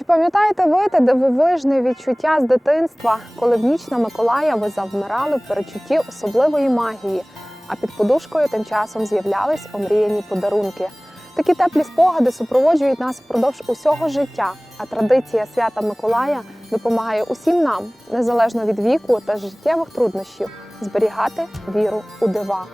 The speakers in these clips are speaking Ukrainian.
Чи пам'ятаєте ви те дивовижне відчуття з дитинства, коли в ніч на Миколая ви завмирали в перечутті особливої магії, а під подушкою тим часом з'являлись омріяні подарунки? Такі теплі спогади супроводжують нас впродовж усього життя, а традиція свята Миколая допомагає усім нам, незалежно від віку та життєвих труднощів, зберігати віру у дива.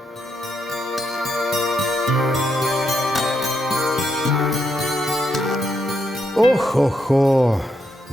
Ох-хо-хо,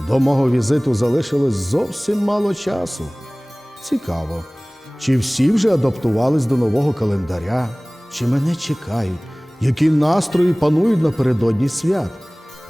до мого візиту залишилось зовсім мало часу. Цікаво, чи всі вже адаптувались до нового календаря, чи мене чекають, які настрої панують напередодні свят,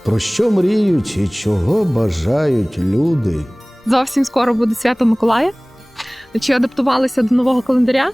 про що мріють і чого бажають люди. Зовсім скоро буде свято Миколая. Чи адаптувалися до нового календаря?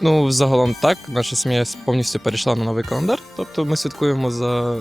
Ну, загалом так, наша сім'я повністю перейшла на новий календар. Тобто ми святкуємо за,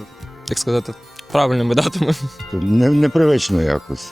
як сказати, правильними датами. Не, непривично якось.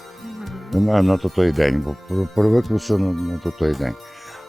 Немає на то той день, бо при- привиклося на, на то той день.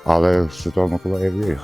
Але Святого Миколая вірю.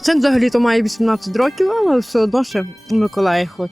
Це взагалі-то має 18 років, але все одно ще в Миколаї хоч.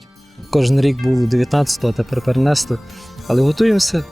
Кожен рік був 19-го, а тепер перенесли. Але готуємося.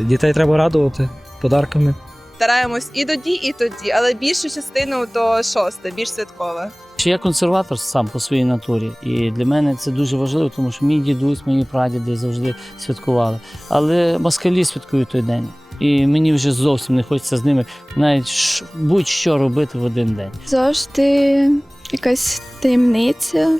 Дітей треба радувати подарками. Стараємось і тоді, і тоді, але більшу частину то шосте, більш святкове. Я консерватор сам по своїй натурі, і для мене це дуже важливо, тому що мій дідусь, мої прадіди завжди святкували. Але москалі святкують той день. І мені вже зовсім не хочеться з ними навіть будь-що робити в один день. завжди якась таємниця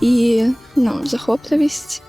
і ну, захопливість.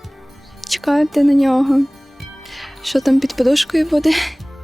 Чекати на нього. Що там під подушкою буде?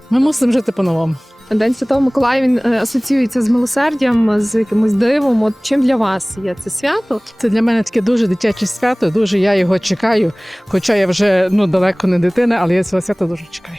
Ми мусимо жити по-новому. День Святого Миколая він е, асоціюється з милосердям, з якимось дивом. От чим для вас є це свято? Це для мене таке дуже дитяче свято, дуже я його чекаю. Хоча я вже ну, далеко не дитина, але я цього свята дуже чекаю.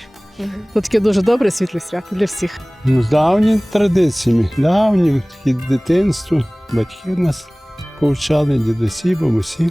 Це таке дуже добре світле свято для всіх. Ну, з давні традиціями, давні від дитинства. Батьки нас повчали, дідусі, бабусі.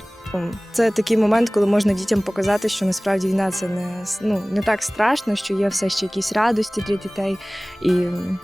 Це такий момент, коли можна дітям показати, що насправді війна це не ну не так страшно, що є все ще якісь радості для дітей, і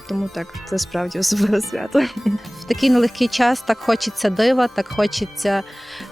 тому так це справді особливе свято. в такий нелегкий час так хочеться дива, так хочеться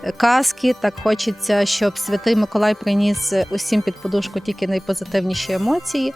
е, казки, так хочеться, щоб святий Миколай приніс е, усім під подушку тільки найпозитивніші емоції.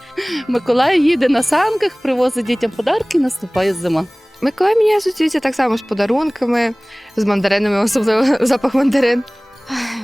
Миколай їде на санках, привозить дітям подарки, наступає зима. Миколай мені асоціюється так само з подарунками, з мандаринами, особливо запах мандарин.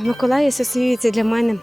Миколай асоціюється для мене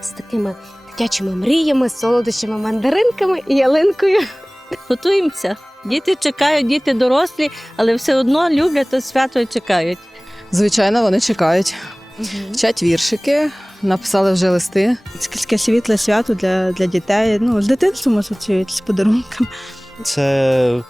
з такими дитячими мріями, солодощами, мандаринками і ялинкою. Готуємося. Діти чекають, діти дорослі, але все одно люблять то свято і чекають. Звичайно, вони чекають. Вчать віршики, написали вже листи. Таке світле свято для, для дітей. Ну з дитинством асоціюється з подарунками. Це,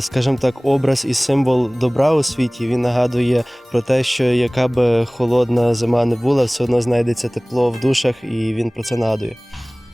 скажімо так, образ і символ добра у світі. Він нагадує про те, що яка би холодна зима не була, все одно знайдеться тепло в душах, і він про це нагадує.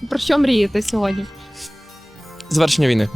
Про що мрієте сьогодні? Завершення війни.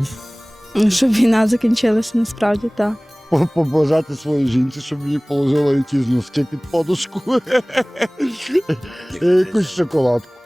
Щоб війна закінчилася, насправді так. Побажати своїй жінці, щоб мені положила якісь носки під подушку. І якусь шоколадку.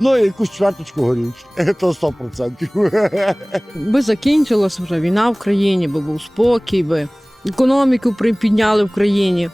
Ну, і якусь чверточку горілки. То 100%. Би закінчилася вже війна в країні, би був спокій, би економіку при- підняли в країні.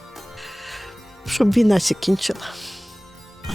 Щоб війна закінчила.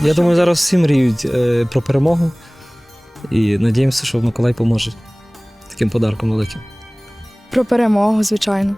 Я думаю, зараз всі мріють е, про перемогу. І надіємося, що Миколай поможе таким подарком великим. Про перемогу, звичайно.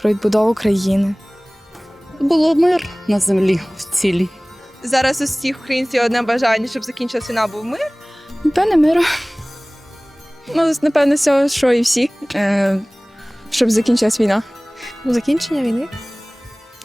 Про відбудову країни. Було мир на землі в цілій. Зараз у всіх українців одне бажання, щоб закінчилася війна, був мир. Напевне, миру. Ну, напевне, все, що і всі. Е, щоб закінчилась війна. Закінчення війни.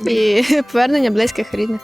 І повернення близьких рідних.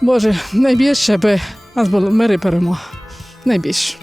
Боже, найбільше би у нас було мир і перемога. Найбільше.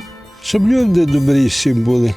Щоб люди добріші були.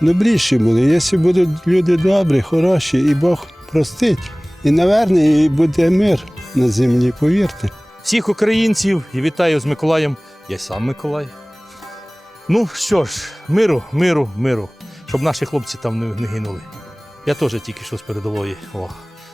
Добріші були. Якщо будуть люди добрі, хороші, і Бог простить, і наверне, і буде мир на землі, повірте. Всіх українців і вітаю з Миколаєм. Я сам Миколай. Ну що ж, миру, миру, миру, щоб наші хлопці там не, не гинули. Я теж тільки що з передової. О.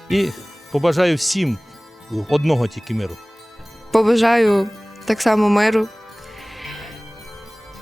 І побажаю всім одного тільки миру. Побажаю так само миру.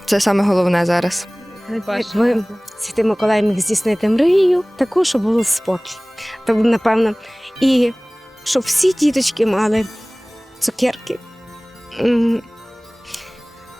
Це саме головне зараз. Якби Святий Миколай міг здійснити мрію, таку, щоб було спокій. То б, напевно, і щоб всі діточки мали цукерки,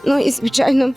Ну і звичайно,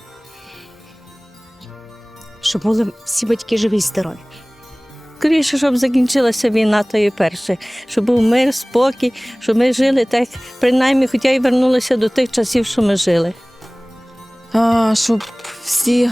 щоб були всі батьки живі й здорові. Скоріше, щоб закінчилася війна, то і перше, щоб був мир, спокій, щоб ми жили так, принаймні, хоча й вернулися до тих часів, що ми жили. А, щоб всі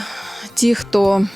ті, хто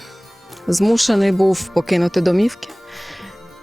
змушений був покинути домівки,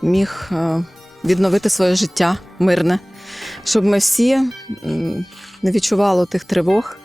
міг е, відновити своє життя мирне, щоб ми всі не відчували тих тривог,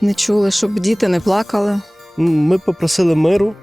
не чули, щоб діти не плакали. Ми попросили миру,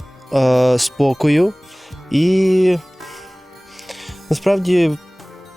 спокою і насправді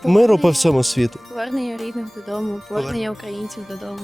миру по всьому світу. Повернення рідних додому, повернення українців додому.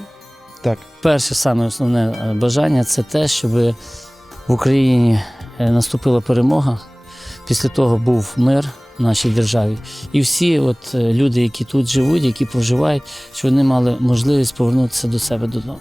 Так. Перше саме основне е, бажання це те, щоб в Україні е, наступила перемога. Pісля того був мир нашій державі. І всі от е, люди, які тут живуть, які проживають, щоб вони мали можливість повернутися до себе додому.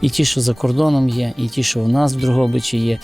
І ті, що за кордоном є, і ті, що у нас в Другобичі є.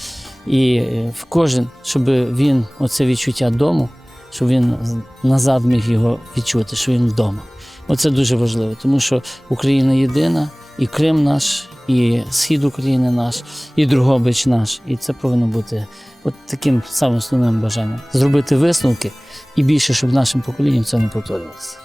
І е, в кожен, щоб він оце відчуття дому, щоб він назад міг його відчути, що він вдома. Оце дуже важливо, тому що Україна єдина, і Крим наш, і схід України наш, і Другобич наш. І це повинно бути от таким самим основним бажанням зробити висновки і більше, щоб нашим поколінням це не повторювалося.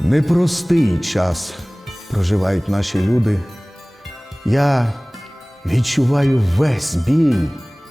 Непростий час проживають наші люди. Я відчуваю весь біль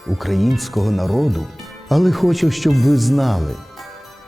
українського народу, але хочу, щоб ви знали,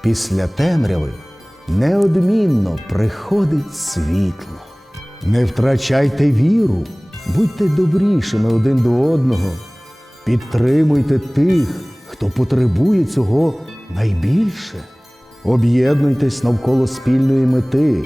після темряви неодмінно приходить світло. Не втрачайте віру, будьте добрішими один до одного, підтримуйте тих, хто потребує цього найбільше. Об'єднуйтесь навколо спільної мети,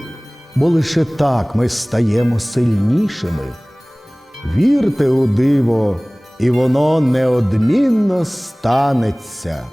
бо лише так ми стаємо сильнішими. Вірте у диво, і воно неодмінно станеться.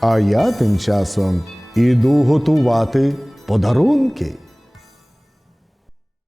А я тим часом іду готувати подарунки.